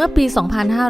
เมื่อปี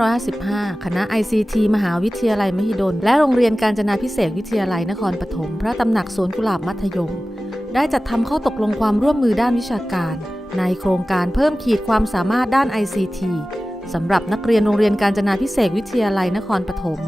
2555 คณะ ICT มหาวิทยาลัยมหิดล และโรงเรียนการจนาพิเศษวิทยาลัยนครปฐม พระตำหนักสวนกุหลาบมัธยม ได้จัดทำข้อตกลงความร่วมมือด้านวิชาการ ในโครงการเพิ่มขีดความสามารถด้าน ICT สำหรับนักเรียนโรงเรียนการจนาพิเศษวิทยาลัยนครปฐม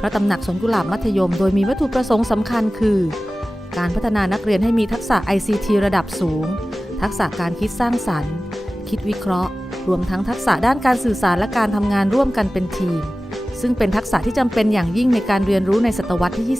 พระตำหนักสวนกุหลาบมัธยม โดยมีวัตถุประสงค์สำคัญคือ การพัฒนานักเรียนให้มีทักษะ ICT ระดับสูง ทักษะการคิดสร้างสรรค์ คิดวิเคราะห์ รวมทั้งทักษะด้านการสื่อสารและการทำงานร่วมกันเป็นทีม ซึ่งเป็นทักษะที่จำเป็นอย่างยิ่งในการเรียนรู้ในศตวรรษที่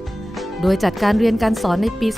21 โดยจัดการเรียนการสอนในปี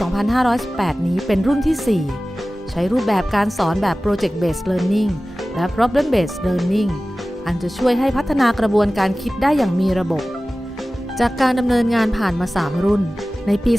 2518 นี้เป็นรุ่นที่ 4 ใช้รูปแบบการสอนแบบ Project Based Learning และ Problem Based Learning อันจะช่วยให้พัฒนากระบวนการคิดได้อย่างมีระบบ จากการดำเนินงานผ่านมา 3 รุ่น ในปี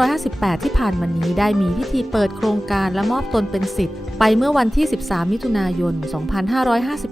2558 ที่ผ่านมานี้ได้มีพิธีเปิดโครงการและมอบตนเป็นสิทธิ์ ไปเมื่อวันที่ 13 มิถุนายน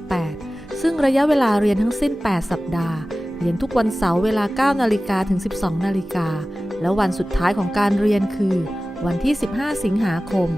2558 ซึ่งระยะเวลาเรียนทั้งสิ้น 8 สัปดาห์ เรียนทุกวันเสาร์เวลา 9 นาฬิกาถึง 12 นาฬิกา แล้ววันสุดท้ายของการเรียนคือ วันที่ 15 สิงหาคม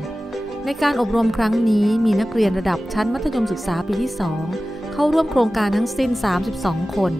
ในการอบรมครั้งนี้มีนักเรียนระดับชั้นมัธยมศึกษาปีที่ 2 เข้าร่วมโครงการทั้งสิ้น 32 คน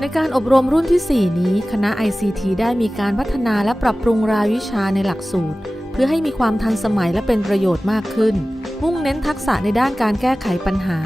ในการอบรมรุ่นที่ 4 นี้ คณะ ICT ได้มีการพัฒนาและปรับปรุงรายวิชาในหลักสูตร เพื่อให้มีความทันสมัยและเป็นประโยชน์มากขึ้น มุ่งเน้นทักษะในด้านการแก้ไขปัญหา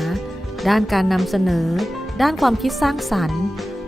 ด้านการนำเสนอ ด้านความคิดสร้างสรรค์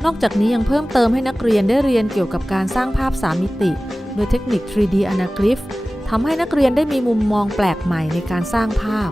นอกจากนี้ยังเพิ่มเติมให้นักเรียนได้เรียนเกี่ยวกับการสร้างภาพ3มิติ โดยเทคนิค 3D Anaglyph ทำให้นักเรียนได้มีมุมมองแปลกใหม่ในการสร้างภาพ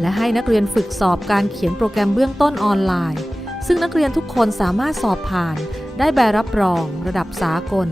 และให้นักเรียนฝึกสอบการเขียนโปรแกรมเบื้องต้นออนไลน์ ซึ่งนักเรียนทุกคนสามารถสอบผ่าน ได้ใบรับรอง ระดับสากล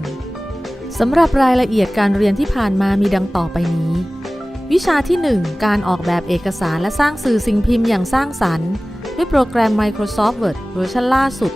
สำหรับรายละเอียดการเรียนที่ผ่านมามีดังต่อไปนี้ วิชาที่ 1 การออกแบบเอกสารและสร้างสื่อสิ่งพิมพ์อย่างสร้างสรรค์ ด้วยโปรแกรม Microsoft Word เวอร์ชันล่าสุด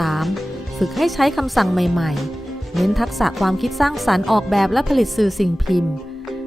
2013 ฝึกให้ใช้คำสั่งใหม่ๆ เน้นทักษะความคิดสร้างสรรค์ออกแบบและผลิตสื่อสิ่งพิมพ์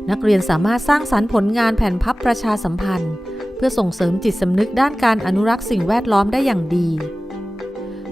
นักเรียนสามารถสร้างสรรค์ผลงานแผ่นพับประชาสัมพันธ์ เพื่อส่งเสริมจิตสำนึกด้านการอนุรักษ์สิ่งแวดล้อมได้อย่างดี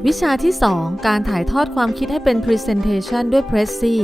วิชาที่ 2 การถ่ายทอดความคิดให้เป็น Presentation ด้วย Prezi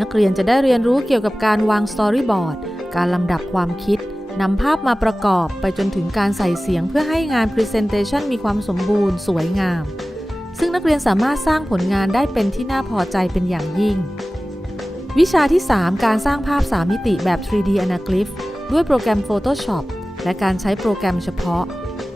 นักเรียนจะได้เรียนรู้เกี่ยวกับการวาง Storyboard การลำดับความคิดนำภาพมาประกอบไปจนถึงการใส่เสียงเพื่อให้งาน Presentation มีความสมบูรณ์ สวยงาม ซึ่งนักเรียนสามารถสร้างผลงานได้เป็นที่น่าพอใจเป็นอย่างยิ่ง วิชาที่ 3 การสร้างภาพ 3 มิติแบบ 3D Anaglyph ด้วยโปรแกรม Photoshop และการใช้โปรแกรมเฉพาะ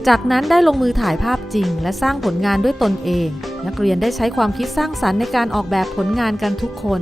จากนั้นได้ลงมือถ่ายภาพจริง และสร้างผลงานด้วยตนเอง นักเรียนได้ใช้ความคิดสร้างสรรค์ในการออกแบบผลงานกันทุกคน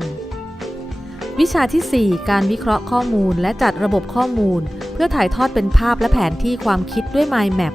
วิชาที่ 4 การวิเคราะห์ข้อมูล และจัดระบบข้อมูล เพื่อถ่ายทอดเป็นภาพและแผนที่ความคิดด้วย Mind Map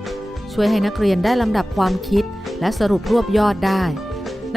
ช่วยให้นักเรียนได้ลำดับความคิด และสรุปรวบยอดได้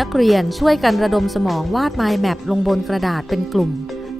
นักเรียนช่วยกันระดมสมองวาด Mind Map ลงบนกระดาษเป็นกลุ่ม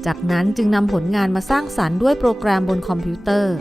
จากนั้นจึงนำผลงานมาสร้างสรรค์ด้วยโปรแกรมบนคอมพิวเตอร์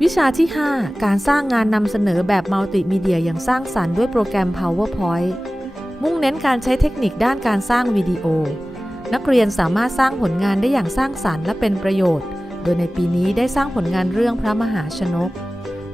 วิชาที่ 5 การสร้างงานนำเสนอแบบมัลติมีเดียอย่างสร้างสรรค์ด้วยโปรแกรม PowerPoint มุ่งเน้นการใช้เทคนิคด้านการสร้างวิดีโอ นักเรียนสามารถสร้างผลงานได้อย่างสร้างสรรค์และเป็นประโยชน์ โดยในปีนี้ได้สร้างผลงานเรื่องพระมหาชนก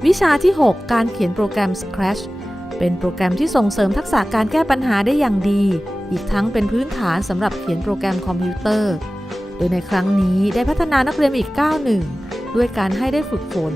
วิชาที่ 6 การเขียนโปรแกรม Scratch เป็นโปรแกรมที่ส่งเสริมทักษะการแก้ปัญหาได้อย่างดี อีกทั้งเป็นพื้นฐานสำหรับเขียนโปรแกรมคอมพิวเตอร์ โดยในครั้งนี้ได้พัฒนานักเรียนอีกก้าหนึ่ง ด้วยการให้ได้ฝึกฝน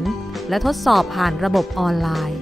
และทดสอบผ่านระบบออนไลน์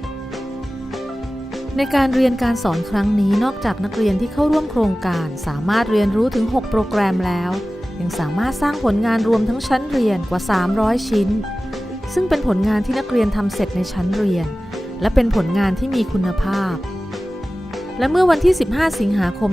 ในการเรียนการสอนครั้งนี้นอกจากนักเรียนที่เข้าร่วมโครงการ สามารถเรียนรู้ถึง 6 โปรแกรมแล้ว ยังสามารถสร้างผลงานรวมทั้งชั้นเรียนกว่า 300 ชิ้น ซึ่งเป็นผลงานที่นักเรียนทำเสร็จในชั้นเรียน และเป็นผลงานที่มีคุณภาพ และเมื่อวันที่ 15 สิงหาคม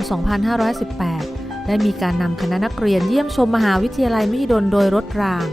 2518 ได้มีการนำคณะนักเรียนเยี่ยมชมมหาวิทยาลัยมหิดลโดยรถราง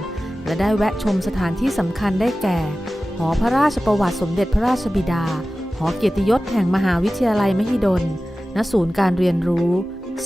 และได้แวะชมสถานที่สำคัญได้แก่ หอพระราชประวัติสมเด็จพระราชบิดา หอเกียรติยศแห่งมหาวิทยาลัยมหิดล ณ ศูนย์การเรียนรู้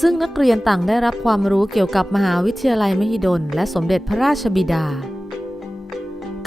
ซึ่งนักเรียนต่างได้รับความรู้เกี่ยวกับมหาวิทยาลัยมหิดล และสมเด็จพระราชบิดา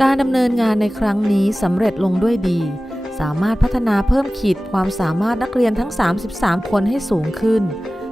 การดำเนินงานในครั้งนี้สำเร็จลงด้วยดี สามารถพัฒนาเพิ่มขีดความสามารถนักเรียนทั้ง 33 คนให้สูงขึ้น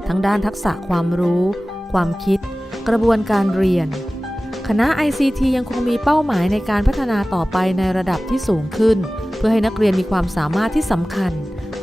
ทั้งด้านทักษะความรู้ ความคิด กระบวนการเรียน คณะ ICT ยังคงมีเป้าหมายในการพัฒนาต่อไปในระดับที่สูงขึ้น เพื่อให้นักเรียนมีความสามารถที่สำคัญ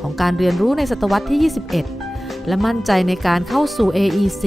ของการเรียนรู้ในศตวรรษที่ 21 และมั่นใจในการเข้าสู่ AEC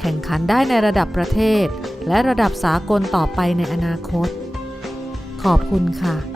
แข่งขันได้ในระดับประเทศ และระดับสากลต่อไปในอนาคต ขอบคุณค่ะ